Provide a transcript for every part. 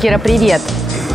Кира, привет!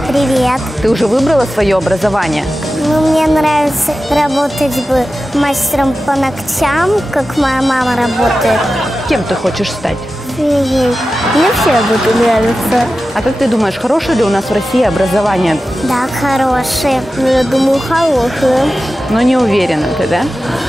Привет. Ты уже выбрала свое образование? Ну, мне нравится работать бы мастером по ногтям, как моя мама работает. Кем ты хочешь стать? Мне все работы нравятся. А как ты думаешь, хорошее ли у нас в России образование? Да, хорошие. Ну, я думаю, хорошие. Но не уверена ты, да?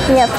Нет,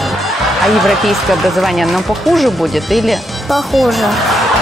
А европейское образование, оно похуже будет или похуже.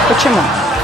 почему?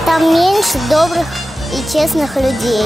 Там меньше добрых и честных людей.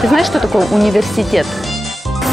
Ты знаешь, что такое университет?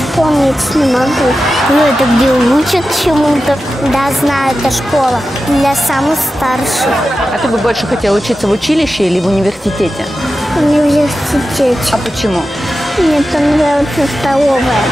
Вспомнить не могу. Ну, это где учат чему-то. Да, знаю, это школа для самых старших. А ты бы больше хотела учиться в училище или в университете? В университете. А почему? Мне там нравится столовая.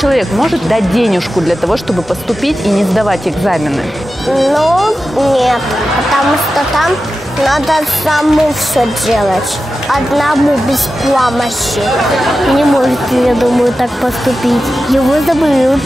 Человек может дать денежку для того, чтобы поступить и не сдавать экзамены? Ну, нет, потому что там надо саму все делать. Одному без помощи. Не может, я думаю, так поступить. Его заберут.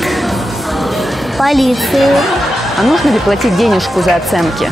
Полицию. А нужно ли платить денежку за оценки?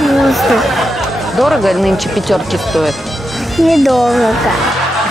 Нужно. Дорого нынче пятерки стоят? Недорого.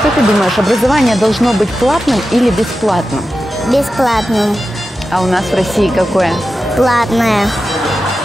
Как ты думаешь, образование должно быть платным или бесплатным? Бесплатным. А у нас в России какое? Платное.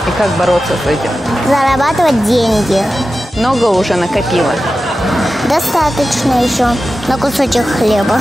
И как бороться с этим? Зарабатывать деньги. Много уже накопила. Достаточно еще на кусочек хлеба.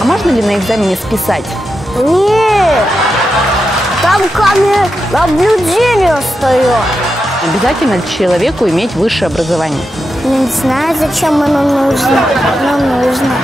А можно ли на экзамене списать? Нет! Там камера наблюдения стоит. Обязательно ли человеку иметь высшее образование? Не знаю, зачем оно нужно. Но нужно.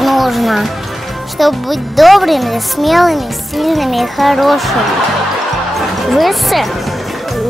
Нужно. Чтобы быть добрыми, смелыми, сильными и хорошими. Выше?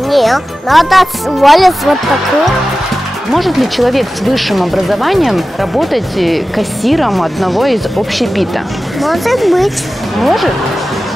Нет. Надо свалить вот такую. Может ли человек с высшим образованием работать э, кассиром одного из общепита? Может быть. Может?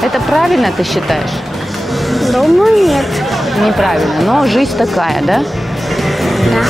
Это правильно, ты считаешь? Думаю, нет. Неправильно, но жизнь такая, да? Да.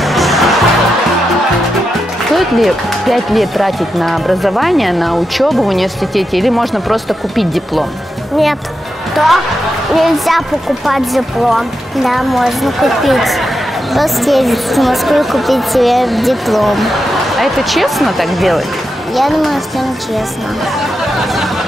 Стоит ли пять лет тратить на образование, на учебу в университете, или можно просто купить диплом? Нет. То нельзя покупать диплом. Да, можно купить. Просто ездить в Москву и купить себе диплом. А это честно так делать? Я думаю, что нечестно.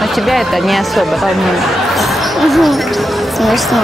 Но тебя это не особо волнует. Смешно.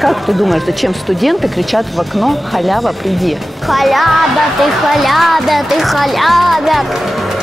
Как ты думаешь, зачем студенты кричат в окно «Халява, приди»? Халяба, ты халяба, ты халяба.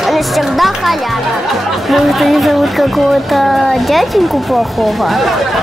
Они всегда халябят. Может, они зовут какого-то дяденьку плохого?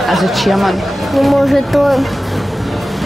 А зачем он? Ну, может, он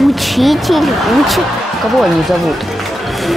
учитель, учит. Кого они зовут?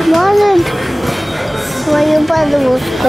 Может, свою подружку.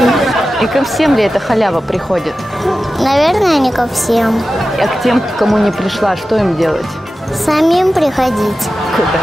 И ко всем ли эта халява приходит? Наверное, не ко всем. А к тем, кому не пришла, что им делать? Самим приходить Куда?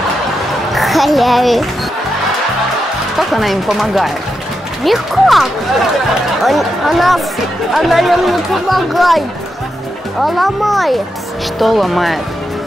к халяве. Как она им помогает? Он- Она, она нам не помогает, а ломает. Что ломает?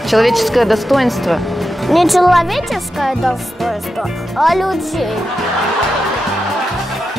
Человеческое достоинство? Не человеческое достоинство, а людей.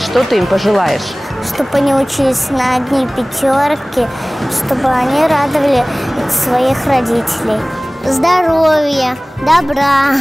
Что ты им пожелаешь? Чтобы они учились на одни пятерки, чтобы они радовали своих родителей. Здоровья, добра,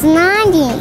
знаний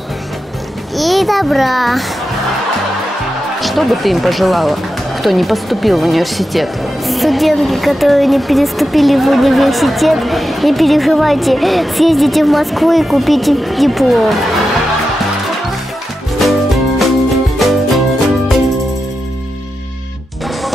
и добра. Что бы ты им пожелала, кто не поступил в университет? Студентки, которые не переступили в университет, не переживайте, съездите в Москву и купите диплом.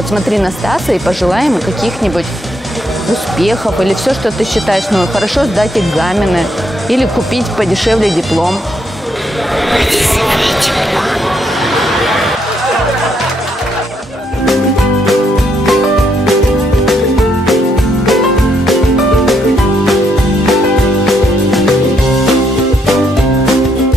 Вот смотри на Стаса и пожелай ему каких-нибудь успехов или все, что ты считаешь, ну, хорошо сдать экзамены или купить подешевле диплом.